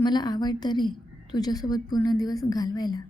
मला आवडतं रे तुझ्यासोबत पूर्ण दिवस घालवायला.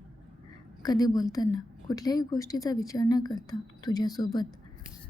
कधी बोलताना कुठल्याही गोष्टीचा विचार न करता तुझ्यासोबत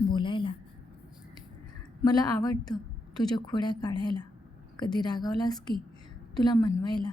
बोलायला. मला आवडतं तुझ्या खोड्या काढायला. कधी रागावलास की तुला मनवायला.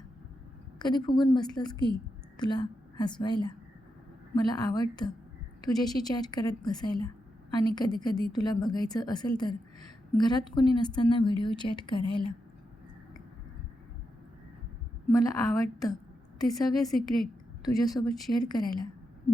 कधी फुगून बसलास की तुला हसवायला. मला आवडतं तुझ्याशी चॅट करत बसायला. आणि कधी कधी तुला बघायचं असेल तर घरात कोणी नसताना व्हिडिओ चॅट करायला. मला आवडतं ते सगळे सिक्रेट तुझ्यासोबत शेअर करायला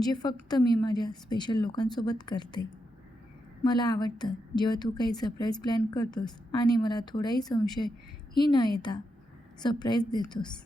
जे फक्त मी माझ्या स्पेशल लोकांसोबत करते. मला आवडतं जेव्हा तू काही सरप्राईज प्लॅन करतोस आणि मला थोडाही संशयही न येता सरप्राईज देतोस.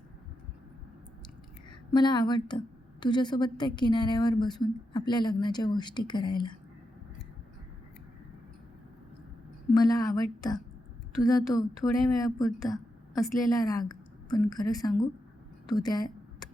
मला आवडतं तुझ्यासोबत त्या किनाऱ्यावर बसून आपल्या लग्नाच्या गोष्टी करायला. मला आवडता तुझा तो थोड्या वेळापुरता असलेला राग पण खरं सांगू तू त्यात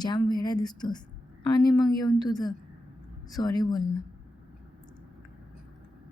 जाम वेळा दिसतोस. आणि मग येऊन तुझं सॉरी बोलणं.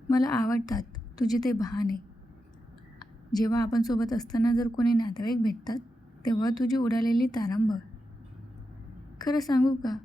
मला आवडतात तुझे ते बहाणे जेव्हा आपण सोबत असताना जर कोणी नातेवाईक भेटतात तेव्हा तुझी उडालेली तारांब. खरं सांगू का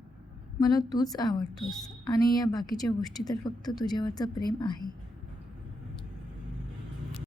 मला तूच आवडतोस. आणि या बाकीच्या गोष्टी तर फक्त तुझ्यावरचं प्रेम आहे.